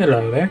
Hello there.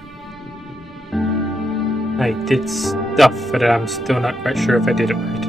I did stuff, but I'm still not quite sure if I did it right.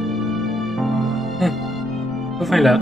Hmm. We'll find out.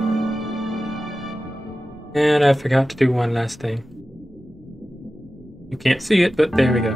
And I forgot to do one last thing. You can't see it, but there we go.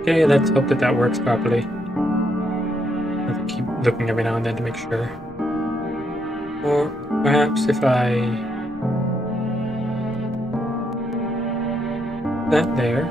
Okay, let's hope that that works properly. I have to keep looking every now and then to make sure. Or perhaps if I... That there.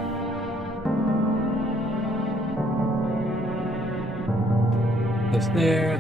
This there,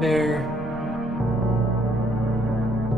there.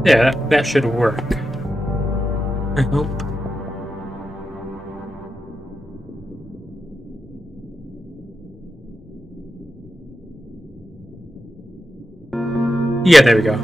Yeah, that, that should work. I hope. Yeah, there we go.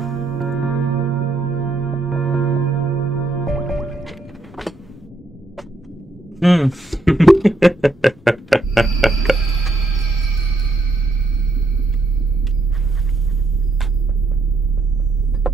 Hmm.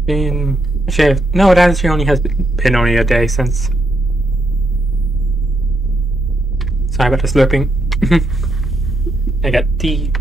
been actually no, it actually only has been only a day since. Sorry about the slurping. I got tea.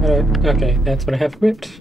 Alright, okay, that's what I have equipped.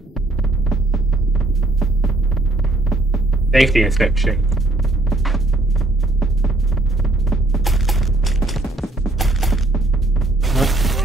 Safety inspection.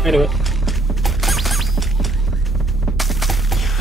I do it.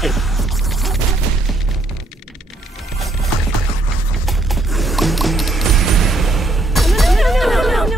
Hey.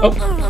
Oh. I might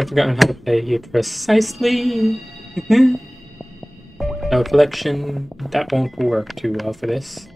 have forgotten how to play it precisely. no collection. That won't work too well for this.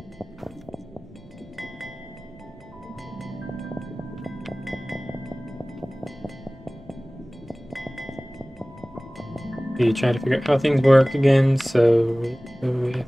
Be trying to figure out how things work again, so... Uh,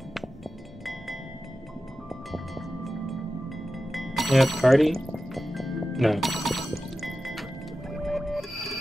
yeah, party? No.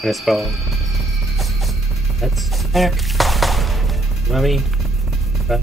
Misspell. Let's hack. Mummy. L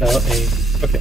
A. Okay.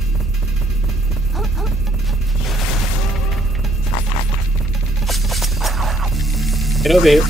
Get over here.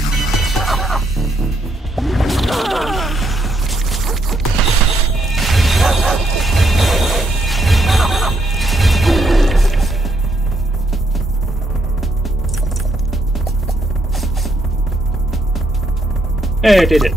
I did it.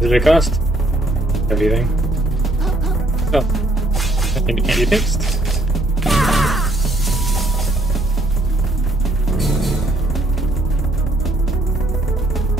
Did it cost? Everything. Oh. It can't be fixed.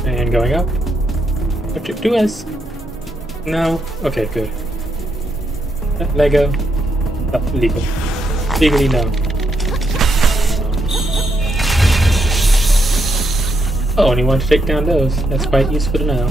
And going up. Object to us. No. Okay, good. Lego. Oh, legal. Legally no. Oh, and you want to take down those. That's quite useful to know.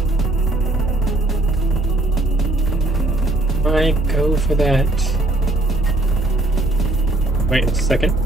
I go for that. Wait a second.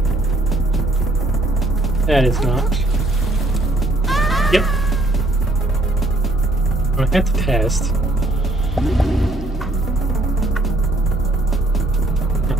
That is not. Yep. I have to test.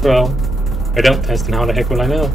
Well, I don't test, and how the heck will I know?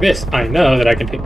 This, I know that I can take...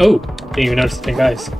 Oh! Didn't even notice the pink eyes.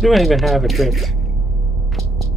Do I even have a trick?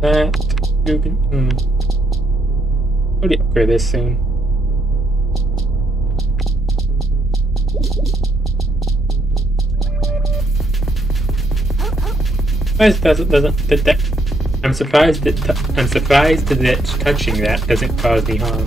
That you can. Hmm. I'll upgrade this soon. Why doesn't the deck I'm surprised that I'm surprised that touching that doesn't cause me harm.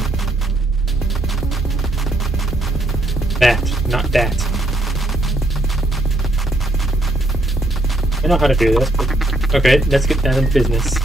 That, not that. I know how to do this. Okay, let's get down to business.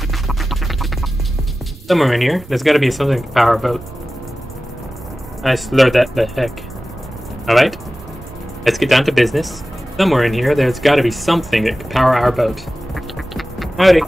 Somewhere in here, there's gotta be something to power boat. I slurred that the heck. Alright, let's get down to business. Somewhere in here, there's gotta be something that can power our boat. Howdy.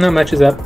Not much is up.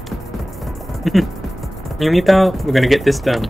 Yumi pal, we're gonna get this done.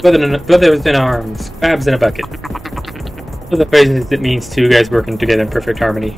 Brothers in arms, crabs in a bucket. Of the phrases that means two guys working together in perfect harmony.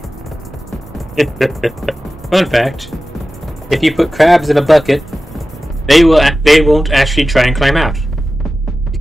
Fun fact: If you put crabs in a bucket, they will they won't actually try and climb out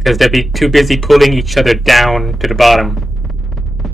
because they'll be too busy pulling each other down to the bottom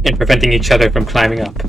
and preventing each other from climbing up.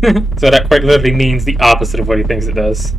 so that quite literally means the opposite of what he thinks it does.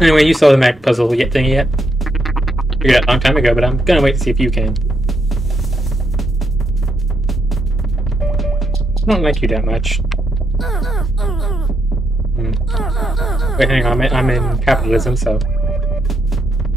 Anyway, you saw the Mac puzzle yet thing yet? Figured out a long time ago, but I'm gonna wait to see if you can. I don't like you that much. Hmm. Wait, hang on, I'm in, I'm in capitalism, so...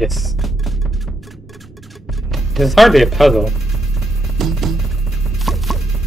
Yes. This is hardly a puzzle.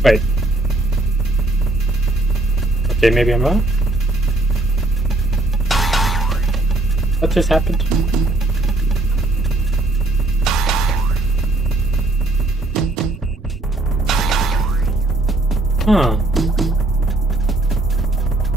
Wait. Okay, maybe I'm wrong? What just happened? Huh.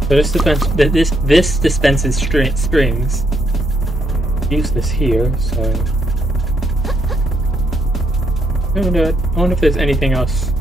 So this this this dispenses string, strings. Useless here, so I wonder, I wonder if there's anything else.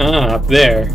Ah, up there.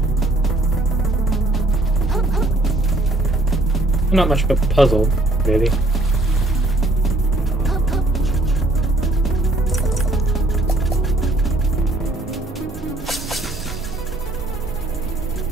Not much of a puzzle, really.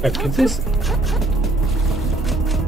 Is this... I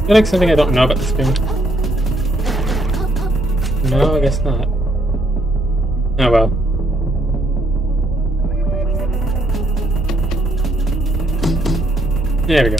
feel like something I don't know about this game. No, I guess not. Oh well. There we go.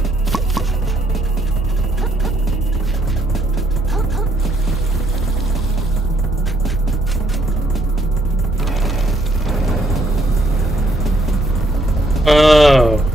Oh.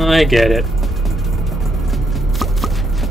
I get it.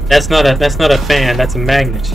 That's not a that's not a fan, that's a magnet.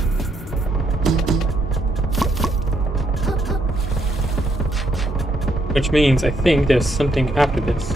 Which means I think there's something after this.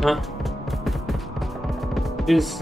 Huh? Is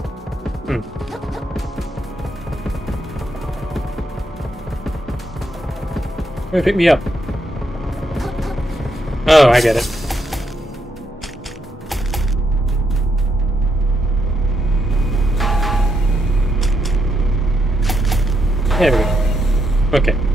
hmm. pick me up. Oh, I get it. There we go. Okay.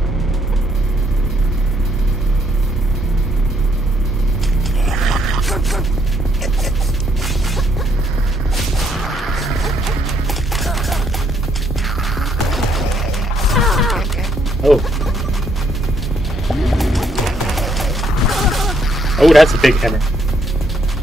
Oh, that's a big hammer.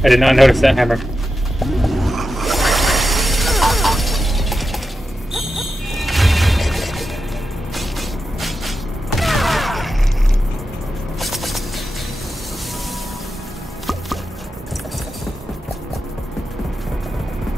I did not notice that hammer.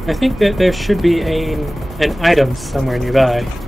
I think that there should be a, an item somewhere nearby.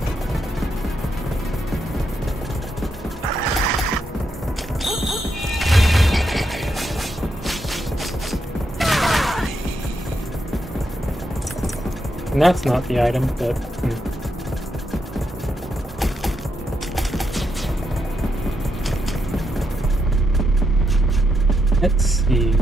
And that's not the item, but... Hmm. Let's see.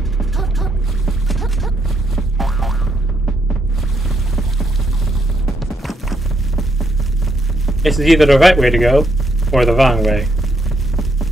This is either the right way to go, or the wrong way.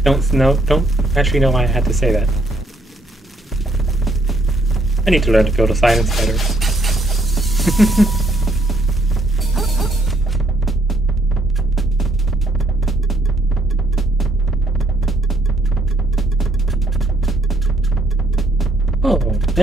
Don't know, don't actually know why I had to say that. I need to learn to build a silence better.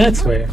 that's where.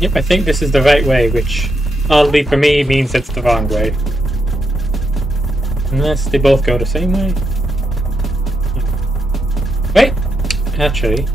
Yep, I think this is the right way, which oddly for me means it's the wrong way. Unless they both go the same way. Wait! Actually.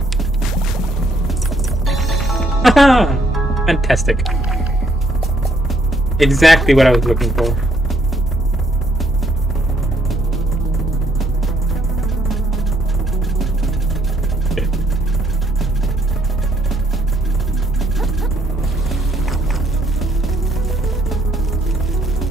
Fantastic. Exactly what I was looking for.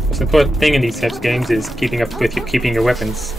Most important thing in these types of games is keeping up with your keeping your weapons.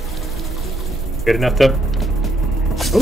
Good enough to Ooh.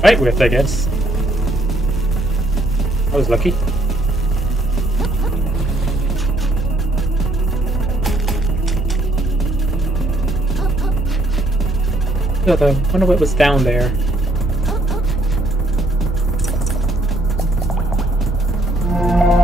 Fight with, I guess. I was lucky. I wonder what was down there. Hmm. Do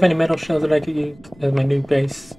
have any metal shells that I could use as my new base?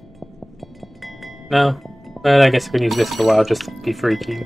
No? Well, I guess I can use this for a while just to be freaky.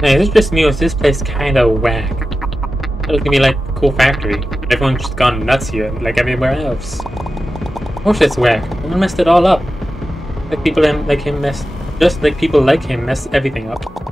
Hey, this is just me, was this place kinda whack? It was gonna be like a cool factory. Everyone's just gone nuts here, like everywhere else. Of course it's whack. Someone messed it all up. Like people like him mess just like people like him mess everything up.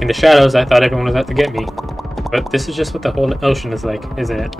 In the shadows, I thought everyone was out to get me. But this is just what the whole ocean is like, isn't it?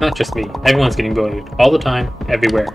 Not just me. Everyone's getting bullied. All the time, everywhere.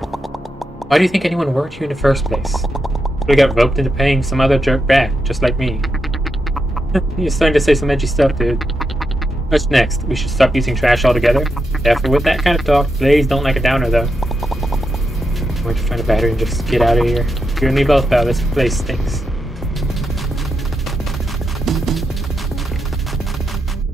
Why do you think anyone worked here in the first place? We got roped into paying some other jerk back, just like me. You're starting to say some edgy stuff, dude. What's next? We should stop using trash altogether? Careful with that kind of talk. Please don't like a downer, though. I'm going to find a battery and just get out of here. You and me both, pal. This place stinks.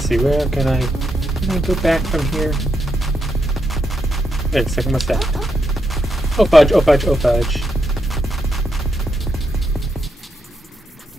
Let's see, where can I... Can I go back from here? Wait a second, what's that? Oh fudge, oh fudge, oh fudge.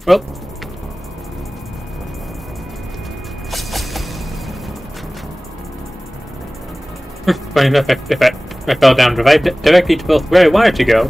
Well. Funny enough, if, I, if I, fell down directly to both where I wanted to go.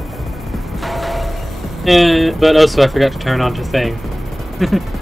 And, but also I forgot to turn on the thing.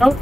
oh.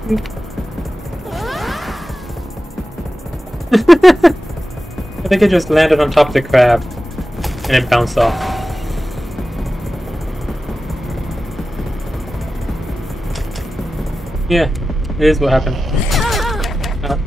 I think it just landed on top of the crab and it bounced off. Yeah, it is what happened. Uh.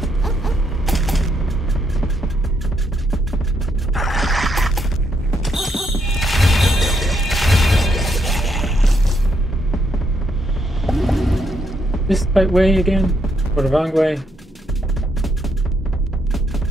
This right way again? Or the wrong way?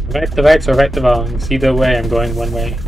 Right the right or right the wrongs. Either way, I'm going one way.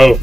Oh.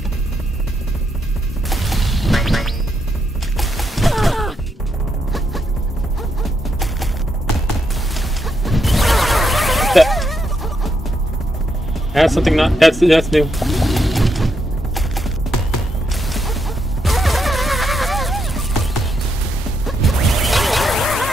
That's something not that's that's new.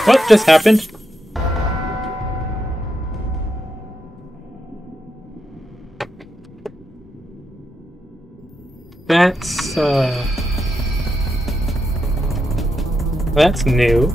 What just happened? That's uh That's new.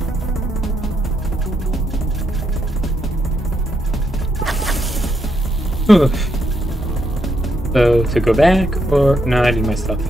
so to go back or no I need my stuff.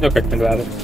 No question about it.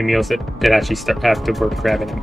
I don't know any meals that, that actually start, have the word crab in them.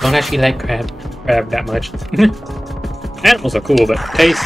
Don't actually like crab crab that much. Animals are cool, but taste.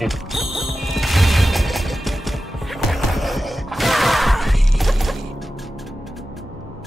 eh.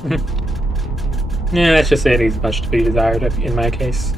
yeah, let's just say it leaves much to be desired in my case.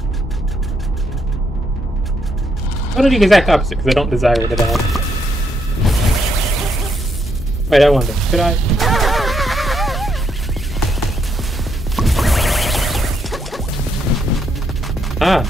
What are the exact opposite? Because I don't desire it at all. Wait, I wonder. Could I? Ah.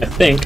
I think.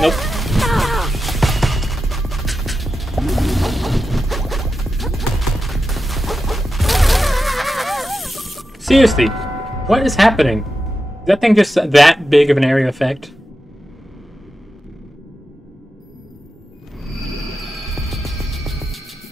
Nope. Seriously, what is happening? Is that thing just that big of an area effect?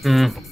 Hmm.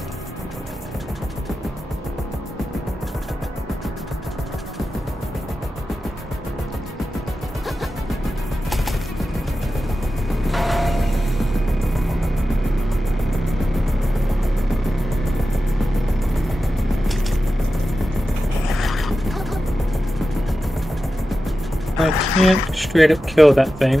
Can't straight up kill that thing.